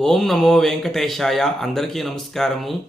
ఓం నమో వెంకటేశాయ. అందరికీ నమస్కారము.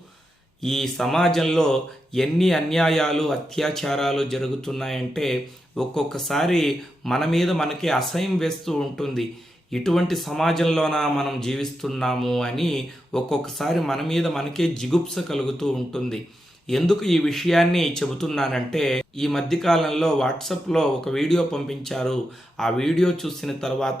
ఈ సమాజంలో ఎన్ని అన్యాయాలు అత్యాచారాలు జరుగుతున్నాయంటే ఒక్కొక్కసారి మన మీద మనకి అసహ్యం వేస్తూ ఉంటుంది. ఇటువంటి సమాజంలోన మనం జీవిస్తున్నాము అని ఒక్కొక్కసారి మన మీద మనకే జిగుప్స కలుగుతూ ఉంటుంది. ఎందుకు ఈ విషయాన్ని చెబుతున్నానంటే ఈ మధ్యకాలంలో వాట్సాప్లో ఒక వీడియో పంపించారు. ఆ వీడియో చూసిన తర్వాత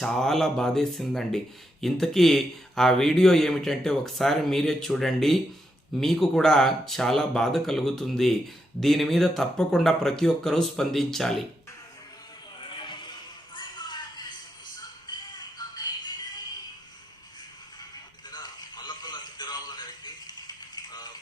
చాలా బాధేసిందండి. ఇంతకీ ఆ వీడియో ఏమిటంటే ఒకసారి మీరే చూడండి మీకు కూడా చాలా బాధ కలుగుతుంది. దీని మీద తప్పకుండా ప్రతి ఒక్కరూ స్పందించాలి.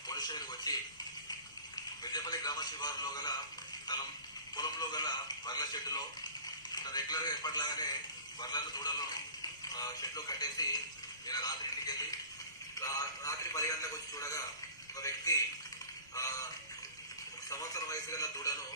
పోలీస్ స్టేషన్కి వచ్చి పెద్దపల్లి గ్రామ శివారులో గల తన పొలంలో గల బర్ల షెడ్డులో రెగ్యులర్గా ఎప్పటిలాగానే బర్లను దూడలను ఆ, షెడ్లో కట్టేసి నిన్న రాత్రి ఇంటికి వెళ్ళి రా- రాత్రి పది గంటలకు వచ్చి చూడగా ఒక వ్యక్తి సంవత్సరం వయసు గల దూడను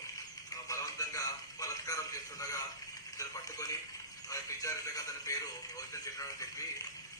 బలవంతంగా బలత్కారం చేస్తుండగా ఇద్దరు పట్టుకొని ఆ యొక్క విచారించగా తన పేరు రోజు చెప్పినాడని అని చెప్పి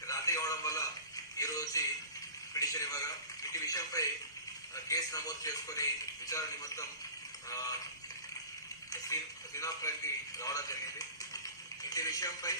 రాత్రి కావడం వల్ల ఈ రోజు పిటిషన్ ఇవ్వగా ఇటు విషయంపై కేసు నమోదు చేసుకుని విచారణ నిమిత్తం దినాఫ్రాన్కి రావడం జరిగింది. ఇంటి విషయంపై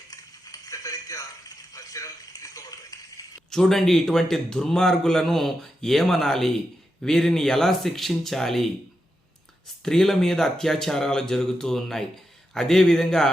చట్టరీత్యా చర్యలు తీసుకోబడతాయి చూడండి ఇటువంటి దుర్మార్గులను ఏమనాలి? వీరిని ఎలా శిక్షించాలి? స్త్రీల మీద అత్యాచారాలు జరుగుతూ ఉన్నాయి. అదేవిధంగా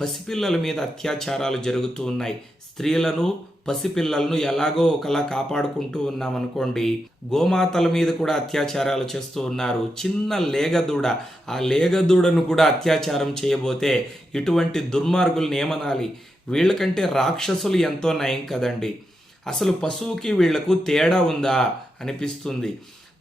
పసిపిల్లల మీద అత్యాచారాలు జరుగుతూ ఉన్నాయి. స్త్రీలను పసిపిల్లలను ఎలాగో ఒకలా కాపాడుకుంటూ ఉన్నామనుకోండి గోమాతల మీద కూడా అత్యాచారాలు చేస్తూ ఉన్నారు. చిన్న లేగదూడ ఆ లేగదూడను కూడా అత్యాచారం చేయబోతే ఇటువంటి దుర్మార్గుల్ని ఏమనాలి వీళ్ళకంటే రాక్షసులు ఎంతో నయం కదండి. అసలు పశువుకి వీళ్ళకు తేడా ఉందా? అనిపిస్తుంది.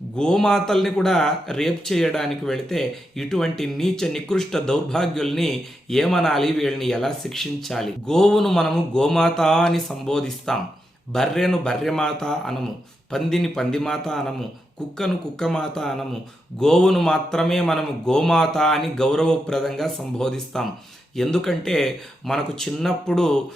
గోమాతల్ని కూడా రేప్ చేయడానికి వెళితే ఇటువంటి నీచ నికృష్ట దౌర్భాగ్యుల్ని ఏమనాలి? వీళ్ళని ఎలా శిక్షించాలి? గోవును మనము గోమాత అని సంబోధిస్తాం. బర్రెను బర్రెమాత అనము. పందిని పందిమాత అనము. కుక్కను కుక్కమాత అనము. గోవును మాత్రమే మనము గోమాత అని గౌరవప్రదంగా సంబోధిస్తాం. ఎందుకంటే మనకు చిన్నప్పుడు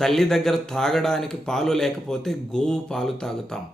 తల్లి దగ్గర తాగడానికి పాలు లేకపోతే గోవు పాలు తాగుతాం.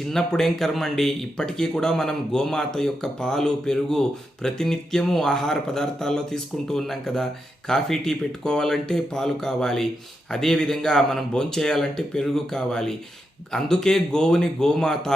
చిన్నప్పుడేం కర్మండి? ఇప్పటికీ కూడా మనం గోమాత యొక్క పాలు పెరుగు ప్రతినిత్యము ఆహార పదార్థాల్లో తీసుకుంటూ ఉన్నాం కదా. కాఫీ టీ పెట్టుకోవాలంటే పాలు కావాలి. అదేవిధంగా మనం భోంచేయాలంటే పెరుగు కావాలి. అందుకే గోవుని గోమాత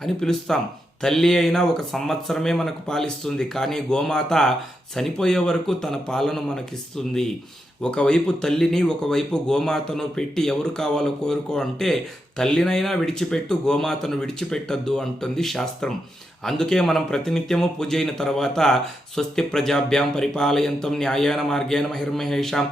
అని పిలుస్తాం. తల్లి అయినా ఒక సంవత్సరమే మనకు పాలిస్తుంది కానీ గోమాత చనిపోయే వరకు తన పాలను మనకిస్తుంది. ఒకవైపు తల్లిని ఒకవైపు గోమాతను పెట్టి ఎవరు కావాలో కోరుకో అంటే తల్లినైనా విడిచిపెట్టు గోమాతను విడిచిపెట్టద్దు అంటుంది శాస్త్రం. అందుకే మనం ప్రతినిత్యము పూజ అయిన తర్వాత స్వస్తి ప్రజాభ్యాం పరిపాలయంతం న్యాయాన మార్గేణ మహిర్మహేషాం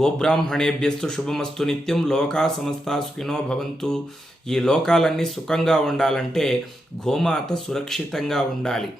గోబ్రాహ్మణేభ్యస్తు శుభమస్తు నిత్యం లోకా సమస్తా సుఖినో భవంతు. ఈ లోకాలన్నీ సుఖంగా ఉండాలంటే గోమాత సురక్షితంగా ఉండాలి.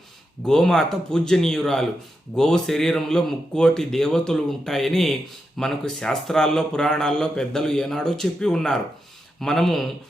గోమాత పూజనీయురాలు గోవు శరీరంలో ముక్కోటి దేవతలు ఉంటాయని మనకు శాస్త్రాల్లో పురాణాల్లో పెద్దలు ఏనాడో చెప్పి ఉన్నారు. మనము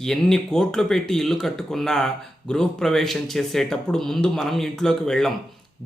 ఎన్ని కోట్లు పెట్టి ఇల్లు కట్టుకున్నా గృహప్రవేశం చేసేటప్పుడు ముందు మనం ఇంట్లోకి వెళ్ళం.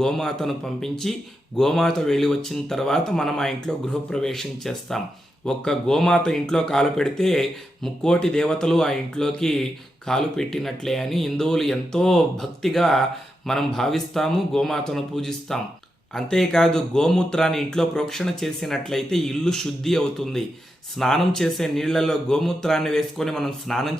గోమాతను పంపించి గోమాత వెళ్ళి వచ్చిన తర్వాత మనం ఆ ఇంట్లో గృహప్రవేశం చేస్తాం. ఒక్క గోమాత ఇంట్లో కాలు పెడితే ముక్కోటి దేవతలు ఆ ఇంట్లోకి కాలు పెట్టినట్లే అని హిందువులు ఎంతో భక్తిగా మనం భావిస్తాము గోమాతను పూజిస్తాం. అంతేకాదు గోమూత్రాన్ని ఇంట్లో ప్రోక్షణ చేసినట్లయితే ఇల్లు శుద్ధి అవుతుంది. స్నానం చేసే నీళ్ళలో గోమూత్రాన్ని వేసుకొని మనం స్నానం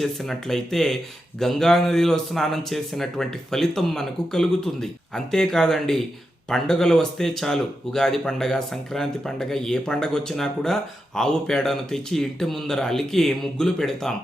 చేసినట్లయితే గంగా నదిలో స్నానం చేసినటువంటి ఫలితం మనకు కలుగుతుంది. అంతేకాదండి పండుగలు వస్తే చాలు. ఉగాది పండగ సంక్రాంతి పండగ ఏ పండగ వచ్చినా కూడా ఆవు పేడను తెచ్చి ఇంటి ముందర అలికి ముగ్గులు పెడతాం.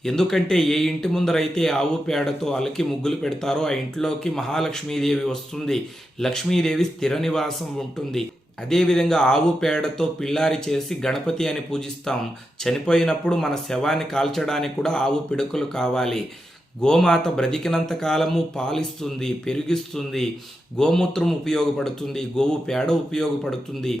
ఎందుకంటే ఏ ఇంటి ముందరైతే ఆవు పేడతో అలకి ముగ్గులు పెడతారో ఆ ఇంట్లోకి మహాలక్ష్మీదేవి వస్తుంది. లక్ష్మీదేవి స్థిర నివాసం ఉంటుంది. అదేవిధంగా ఆవు పేడతో పిల్లారి చేసి గణపతి అని పూజిస్తాం. చనిపోయినప్పుడు మన శవాన్ని కాల్చడానికి కూడా ఆవు పిడుకలు కావాలి. గోమాత బ్రతికినంత కాలము పాలిస్తుంది పెరిగిస్తుంది గోమూత్రం ఉపయోగపడుతుంది గోవు పేడ ఉపయోగపడుతుంది.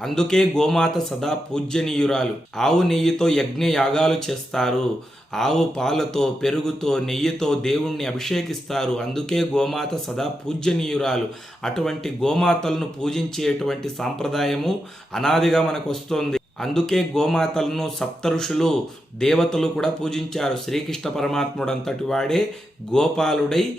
అందుకే గోమాత సదా పూజ్యనీయురాలు. ఆవు నెయ్యితో యజ్ఞ యాగాలు చేస్తారు. ఆవు పాలతో పెరుగుతో నెయ్యితో దేవుణ్ణి అభిషేకిస్తారు. అందుకే గోమాత సదా పూజ్యనీయురాలు. అటువంటి గోమాతలను పూజించేటువంటి సాంప్రదాయము అనాదిగా మనకు వస్తుంది అందుకే గోమాతలను సప్తఋషులు దేవతలు కూడా పూజించారు. శ్రీకృష్ణ పరమాత్ముడు అంతటి వాడే గోపాలుడై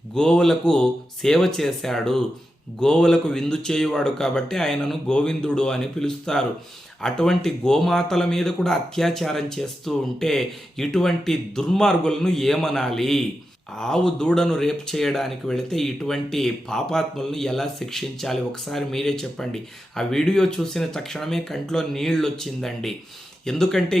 గోవులకు సేవ చేశాడు. గోవులకు విందు చేయువాడు కాబట్టి ఆయనను గోవిందుడు అని పిలుస్తారు. అటువంటి గోమాతల మీద కూడా అత్యాచారం చేస్తూ ఉంటే ఇటువంటి దుర్మార్గులను ఏమనాలి? ఆవు దూడను రేపు చేయడానికి వెళితే ఇటువంటి పాపాత్ములను ఎలా శిక్షించాలి? ఒకసారి మీరే చెప్పండి. ఆ వీడియో చూసిన తక్షణమే కంట్లో నీళ్ళు వచ్చిందండి ఎందుకంటే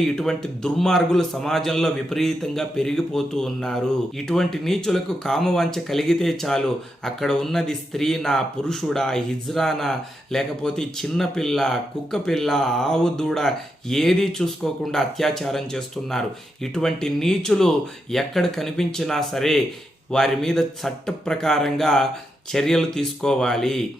ఇటువంటి దుర్మార్గులు సమాజంలో విపరీతంగా పెరిగిపోతూ ఉన్నారు. ఇటువంటి నీచులకు కామవాంఛ కలిగితే చాలు. అక్కడ ఉన్నది స్త్రీనా పురుషుడా హిజ్రానా లేకపోతే చిన్నపిల్ల కుక్కపిల్ల కుక్క పిల్ల ఆవు దూడ ఏది చూసుకోకుండా అత్యాచారం చేస్తున్నారు. ఇటువంటి నీచులు ఎక్కడ కనిపించినా సరే వారి మీద చట్ట ప్రకారంగా చర్యలు తీసుకోవాలి.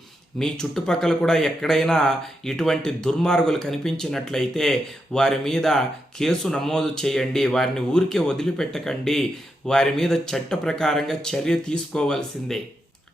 మీ చుట్టుపక్కల కూడా ఎక్కడైనా ఇటువంటి దుర్మార్గులు కనిపించినట్లయితే వారి మీద కేసు నమోదు చేయండి వారిని ఊరికే వదిలిపెట్టకండి వారి మీద చట్ట ప్రకారంగా చర్య తీసుకోవాల్సిందే.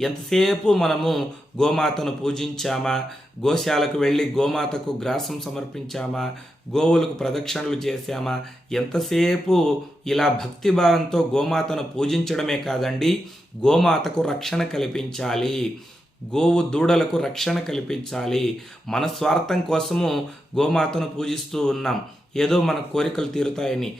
ఎంతసేపు మనము గోమాతను పూజించామా గోశాలకు వెళ్ళి గోమాతకు గ్రాసం సమర్పించామా గోవులకు ప్రదక్షిణలు చేశామా ఎంతసేపు ఇలా భక్తిభావంతో గోమాతను పూజించడమే కాదండి గోమాతకు రక్షణ కల్పించాలి. గోవు దూడలకు రక్షణ కల్పించాలి. మన స్వార్థం కోసము గోమాతను పూజిస్తూ ఉన్నాం. ఏదో మన కోరికలు తీరుతాయని.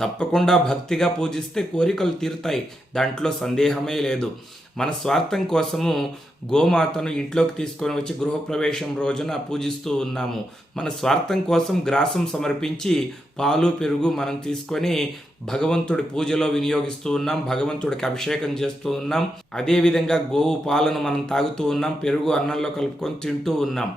తప్పకుండా భక్తిగా పూజిస్తే కోరికలు తీరుతాయి. దాంట్లో సందేహమే లేదు. మన స్వార్థం కోసము గోమాతను ఇంట్లోకి తీసుకొని వచ్చి గృహప్రవేశం రోజున పూజిస్తూ ఉన్నాము. మన స్వార్థం కోసం గ్రాసం సమర్పించి పాలు పెరుగు మనం తీసుకొని భగవంతుడి పూజలో వినియోగిస్తూ ఉన్నాం. భగవంతుడికి అభిషేకం చేస్తూ ఉన్నాం. అదేవిధంగా గోవు పాలను మనం తాగుతూ ఉన్నాం. పెరుగు అన్నంలో కలుపుకొని తింటూ ఉన్నాం.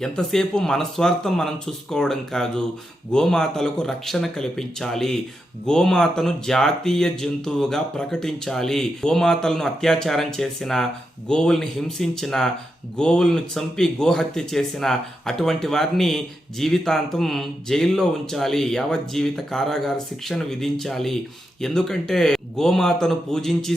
ఎంతసేపు మనస్వార్థం మనం చూసుకోవడం కాదు గోమాతలకు రక్షణ కల్పించాలి గోమాతను జాతీయ జంతువుగా ప్రకటించాలి గోమాతలను అత్యాచారం చేసిన గోవుల్ని హింసించిన గోవులను చంపి గోహత్య చేసిన అటువంటి వారిని జీవితాంతం జైల్లో ఉంచాలి యావత్ జీవిత కారాగార శిక్షను విధించాలి. ఎందుకంటే గోమాతను పూజించి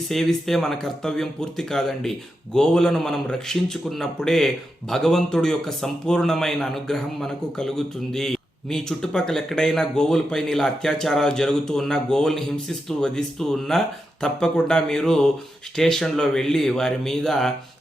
సేవిస్తే మన కర్తవ్యం పూర్తి కాదండి. గోవులను మనం రక్షించుకున్నప్పుడే భగవంతుడి యొక్క సంపూర్ణమైన అనుగ్రహం మనకు కలుగుతుంది. మీ చుట్టుపక్కల ఎక్కడైనా గోవులపై ఇలా అత్యాచారాలు జరుగుతూ ఉన్నా గోవుల్ని హింసిస్తూ వధిస్తూ ఉన్నా తప్పకుండా మీరు స్టేషన్లో వెళ్ళి వారి మీద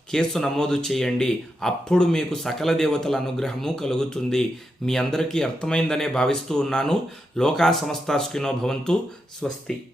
కేసు నమోదు చేయండి. అప్పుడు మీకు సకల దేవతల అనుగ్రహము కలుగుతుంది. మీ అందరికీ అర్థమైందనే భావిస్తూ ఉన్నాను. లోకా సంస్థాస్కినో భవంతు. స్వస్తి.